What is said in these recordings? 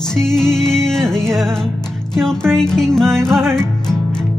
Celia, you're breaking my heart.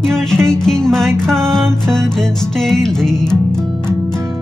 You're shaking my confidence daily.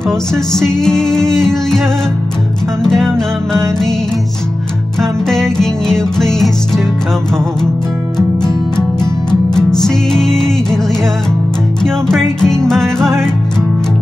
Oh, Cecilia, I'm down on my knees. I'm begging you, please, to come home. Celia, you're breaking my heart.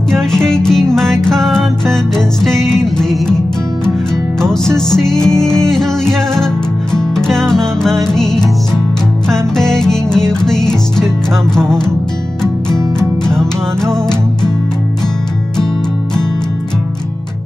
You're shaking my confidence daily. Oh, Cecilia,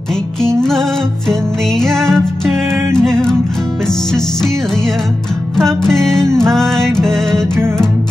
Making love in the afternoon with Cecilia up in my bedroom.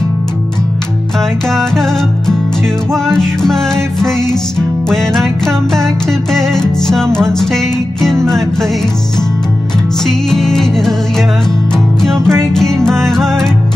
I got up to wash my face. When I come back to bed, someone's taken my place. Celia, you're breaking my heart.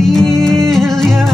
Cecilia,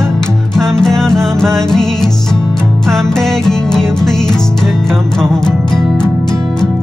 I'm down on my knees. I'm begging you, please, to come home.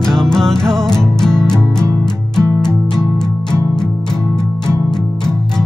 Come on home.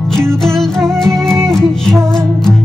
Jubilation,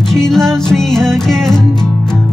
she loves me again.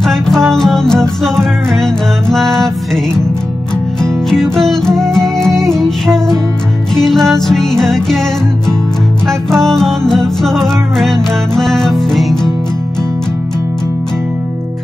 I fall on the floor and I'm laughing. Jubilation, she loves me again.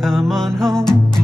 Come on home.